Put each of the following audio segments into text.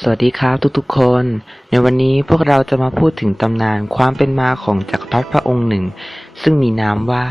สวัสดีครับทุกๆคน ในวันนี้พวกเราจะมาพูดถึงตำนานความเป็นมาของจักรพรรดิพระองค์หนึ่ง ซึ่งมีนามว่า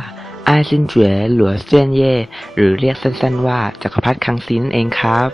ไอาซินเจ๋วหลัวเซียนเย่หรือเรียกสั้นๆ ว่าจักรพรรดิคังซีนั่นเองครับ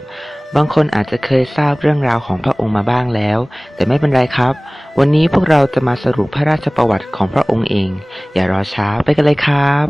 บางคนอาจจะเคยทราบเรื่องราวของพระองค์มาบ้างแล้ว แต่ไม่เป็นไรครับ วันนี้พวกเราจะมาสรุปพระราชประวัติของพระองค์เอง อย่ารอช้าไปกันเลยครับ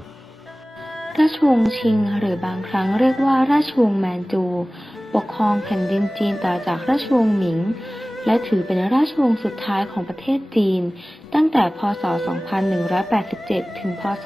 ราชวงศ์ชิงหรือบางครั้งเรียกว่าราชวงศ์แมนจู ปกครองแผ่นดินจีนต่อจากราชวงศ์หมิง และถือเป็นราชวงศ์สุดท้ายของประเทศจีน ตั้งแต่พศ 2187 ถึง พศ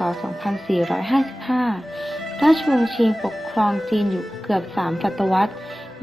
2455 ราชวงศ์ชิงปกครองจีนอยู่เกือบ3ศตวรรษ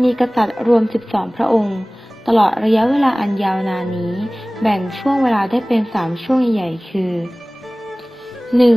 มีกษัตริย์รวม 12 พระองค์ ตลอดระยะเวลาอันยาวนานนี้ แบ่งช่วงเวลาได้เป็น 3 ช่วงใหญ่ๆ คือ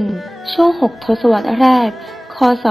1. ช่วง 6 ทศวรรษแรก คศ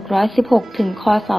1616 ถึง คศ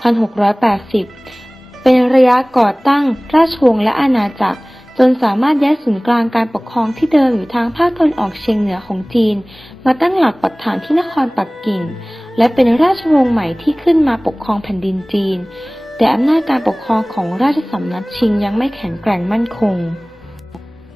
1680 เป็นระยะก่อตั้งราชวงศ์และอาณาจักร จนสามารถย้ายศูนย์กลางการปกครองที่เดิมอยู่ทางภาคตะวันออกเฉียงเหนือของจีน มาตั้งหลักปักฐานที่นครปักกิ่ง และเป็นราชวงศ์ใหม่ที่ขึ้นมาปกครองแผ่นดินจีน แต่อำนาจการปกครองของราชสำนักชิงยังไม่แข็งแกร่งมั่นคง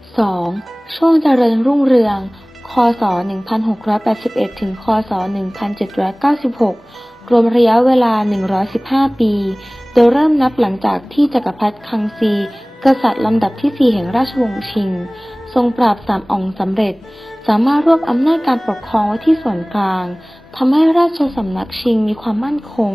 2. ช่วงเจริญรุ่งเรือง คศ 1681 ถึง คศ 1796 รวมระยะเวลา 115 ปี โดยเริ่มนับหลังจากที่จักรพรรดิคังซี กษัตริย์ลำดับที่ 4 แห่งราชวงศ์ชิง ทรงปราบสามอ่องสำเร็จ สามารถรวบอำนาจการปกครองไว้ที่ส่วนกลางทำให้ราชสำนักชิงมีความมั่นคง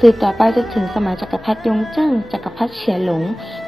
สืบต่อไปจนถึงสมัยจักรพรรดิยงเจิ้งจักรพรรดิเฉียหลง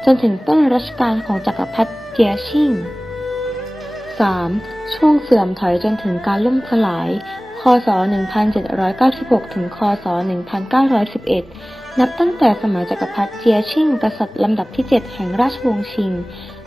จนถึงต้นรัชกาลของจักรพรรดิเจียชิ่ง 3. ช่วงเสื่อมถอยจนถึงการล่มสลาย คศ 1796 ถึง คศ 1911 นับตั้งแต่สมัยจักรพรรดิเจียชิงกษัตริย์ลำดับที่ 7 แห่งราชวงศ์ชิง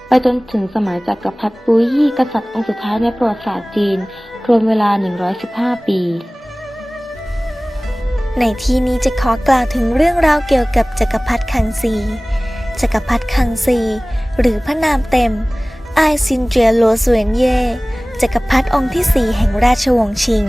ไปจนถึงสมัยจักรพรรดิปุยยี่กษัตริย์องค์สุดท้ายในประวัติศาสตร์จีน รวมเวลา 115 ปีในที่นี้จะขอกล่าวถึงเรื่องราวเกี่ยวกับจักรพรรดิคังซี จักรพรรดิคังซี หรือพระนามเต็ม ไอซินเจียโลสเวนเย่จักรพรรดิองค์ที่สี่แห่งราชวงศ์ชิง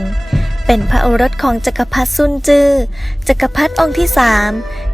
เป็นพระโอรสของจักรพรรดิซุนจื้อจักรพรรดิองค์ที่สาม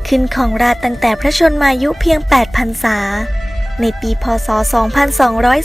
ขึ้นของราชตั้งแต่พระชนมายุเพียง 8 พรรษา ในปีพศ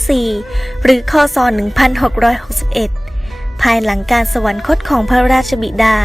2204 หรือคศ 1661 ภายหลังการสวรรคตของพระราชบิดา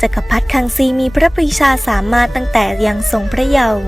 จักรพรรดิคังซีมีพระปรีชาสามารถตั้งแต่ยังทรงพระเยาว์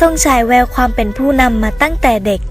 ทรงฉายแววความเป็นผู้นำมาตั้งแต่เด็ก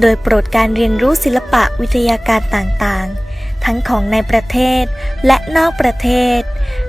โดยโปรดการเรียนรู้ศิลปะวิทยาการต่างๆ ทั้งของในประเทศและนอกประเทศ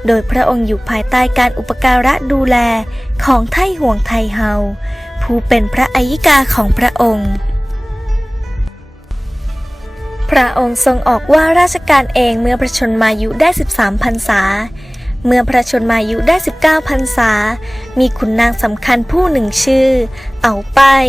โดยพระองค์อยู่ภายใต้การอุปการะดูแลของไทห่วงไทเฮา ผู้เป็นพระอัยิกาของพระองค์ พระองค์ทรงออกว่าราชการเองเมื่อพระชนมายุได้ 13พรรษา เมื่อพระชนมายุได้ 19พรรษา มีขุนนางสำคัญผู้หนึ่งชื่อเอาป้าย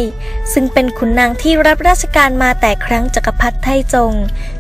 ซึ่งเป็นขุนนางที่รับราชการมาแต่ครั้งจักรพรรดิไทจง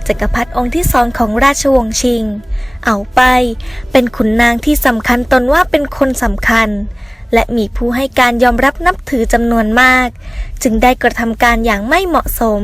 จักรพรรดิองค์ที่สองของราชวงศ์ชิง เอาป้ายเป็นขุนนางที่สำคัญตนว่าเป็นคนสำคัญ และมีผู้ให้การยอมรับนับถือจำนวนมาก จึงได้กระทำการอย่างไม่เหมาะสม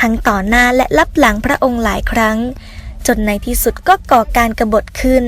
ทั้งต่อหน้าและลับหลังพระองค์หลายครั้ง จนในที่สุดก็ก่อการกรบฏขึ้น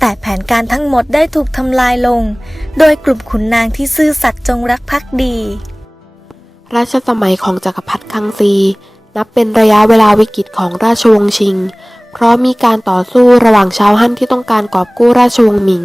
แต่แผนการทั้งหมดได้ถูกทำลายลง โดยกลุ่มขุนนางที่ซื่อสัตย์จงรักภักดีรัชสมัยของจักรพรรดิคังซี นับเป็นระยะเวลาวิกฤตของราชวงศ์ชิง เพราะมีการต่อสู้ระหว่างชาวฮั่นที่ต้องการกอบกู้ราชวงศ์หมิง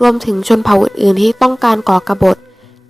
รวมถึงชนเผ่าอื่นๆที่ต้องการก่อกบฏ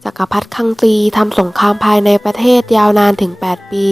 จักรพรรดิคังซีทำสงครามภายในประเทศยาวนานถึง 8 ปี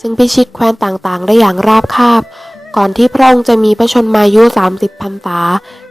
จึงพิชิตแคว้นต่างๆ ได้อย่างราบคาบ ก่อนที่พระองค์จะมีพระชนมายุ 30พรรษา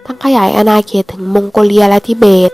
ทั้งขยายอาณาเขตถึงมองโกเลียและทิเบต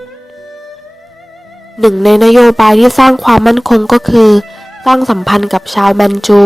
หนึ่งในนโยบายที่สร้างความมั่นคงก็คือ สร้างสัมพันธ์กับชาวแมนจู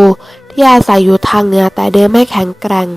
ที่อาศัยอยู่ทางเหนือแต่เดิมไม่แข็งแกร่ง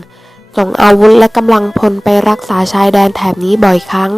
ส่งอาวุธและกำลังพลไปรักษาชายแดนแถบนี้บ่อยครั้ง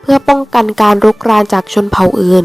เพื่อป้องกันการรุกรานจากชนเผ่าอื่น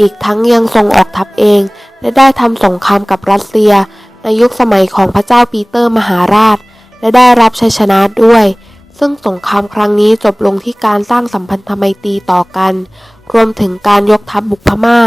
อีกทั้งยังทรงออกทัพเอง และได้ทำสงครามกับรัสเซีย ในยุคสมัยของพระเจ้าปีเตอร์มหาราช และได้รับชัยชนะด้วย ซึ่งสงครามครั้งนี้จบลงที่การสร้างสัมพันธไมตรีต่อกัน รวมถึงการยกทัพบุกพม่า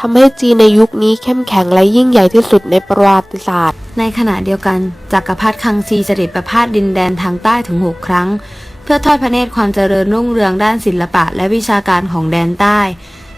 ทำให้จีนในยุคนี้เข้มแข็งและยิ่งใหญ่ที่สุดในประวัติศาสตร์ ในขณะเดียวกันจักรพรรดิคังซีเสด็จประพาสดินแดนทางใต้ถึง6ครั้ง เพื่อทอดพระเนตรความเจริญรุ่งเรืองด้านศิลปะและวิชาการของแดนใต้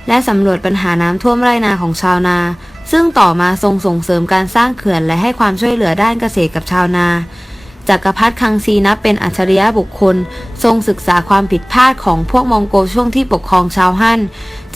และสำรวจปัญหาน้ำท่วมไร่นาของชาวนา ซึ่งต่อมาทรงส่งเสริมการสร้างเขื่อนและให้ความช่วยเหลือด้านเกษตรกับชาวนา จักรพรรดิคังซีนับเป็นอัจฉริยะบุคคล ทรงศึกษาความผิดพลาดของพวกมองโกช่วงที่ปกครองชาวฮั่น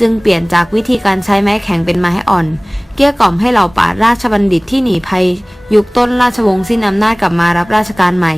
จึงเปลี่ยนจากวิธีการใช้ไม้แข็งเป็นไม้อ่อน เกลี้ยกล่อมให้เหล่าป่าราชบัณฑิตที่หนีภัย ยุคต้นราชวงศ์สิ้นอำนาจกลับมารับราชการใหม่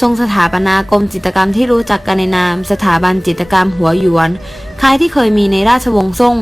ทรงสถาปนากรมจิตรกรรมที่รู้จักกันในนาม สถาบันจิตรกรรมหัวหยวน คล้ายที่เคยมีในราชวงศ์ซ่ง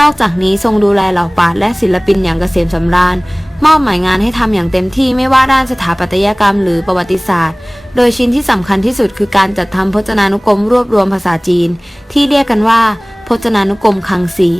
นอกจากนี้ทรงดูแลเหล่าปราชญ์และศิลปินอย่างเกษมสำราญ มอบหมายงานให้ทำอย่างเต็มที่ไม่ว่าด้านสถาปัตยกรรมหรือประวัติศาสตร์ โดยชิ้นที่สำคัญที่สุดคือการจัดทำพจนานุกรมรวบรวมภาษาจีน ที่เรียกกันว่า พจนานุกรมคังซี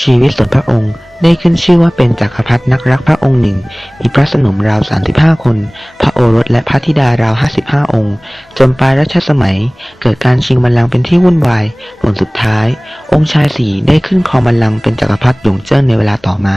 ชีวิตส่วนพระองค์ ได้ขึ้นชื่อว่าเป็นจักรพรรดินักรักพระองค์หนึ่ง มีพระสนมราว 35 คน พระโอรสและพระธิดาราว 55 องค์ จนปลายรัชสมัย เกิดการชิงบัลลังก์เป็นที่วุ่นวาย ผลสุดท้าย องค์ชายสี่ได้ขึ้นครองบัลลังก์เป็นจักรพรรดิหยงเจิ้นในเวลาต่อมา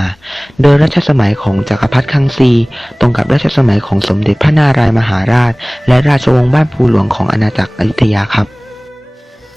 โดยรัชสมัยของจักรพรรดิคังซี ตรงกับรัชสมัยของสมเด็จพระนารายมหาราช และราชวงศ์บ้านภูหลวงของอาณาจักรอยุธยาครับ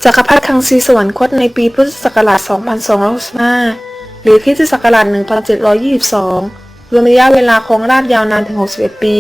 จักรพรรดิคังซีสวรรคตในปีพุทธศักราช 2265 หรือคริสตศักราช 1722 รวมระยะเวลาครองราชยาวนานถึง 61 ปี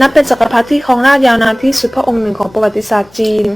นับเป็นจักรพรรดิที่ครองราชย์ยาวนานที่สุดพระองค์หนึ่งของประวัติศาสตร์จีน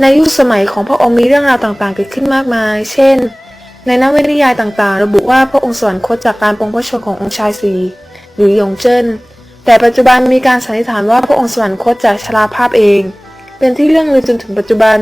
ในยุคสมัยของพระองค์มีเรื่องราวต่างๆ เกิดขึ้นมากมาย เช่น ในนวนิยายต่างๆ ระบุว่าพระองค์สวรรคตจากการปรงพระชนขององค์ชายสีหรือหยงเจิ้น แต่ปัจจุบันมีการสันนิษฐานว่าพระองค์สวรรคตจากชราภาพเอง เป็นที่เรื่องลือจนถึงปัจจุบัน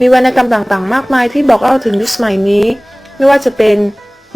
มีวรรณกรรมต่างๆ มากมายที่บอกเล่าถึงยุคสมัยนี้ ไม่ว่าจะเป็น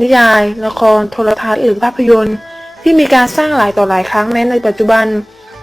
นิยาย ละคร โทรทัศน์หรือภาพยนตร์ ที่มีการสร้างหลายต่อหลายครั้งแม้ในปัจจุบัน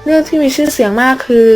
เรื่องที่มีชื่อเสียงมากคือ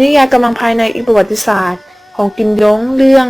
นิยายกำลังภายในอิประวัติศาสตร์ ของกิมยงเรื่อง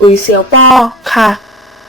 อุ๋ยเสี่ยวป้อค่ะ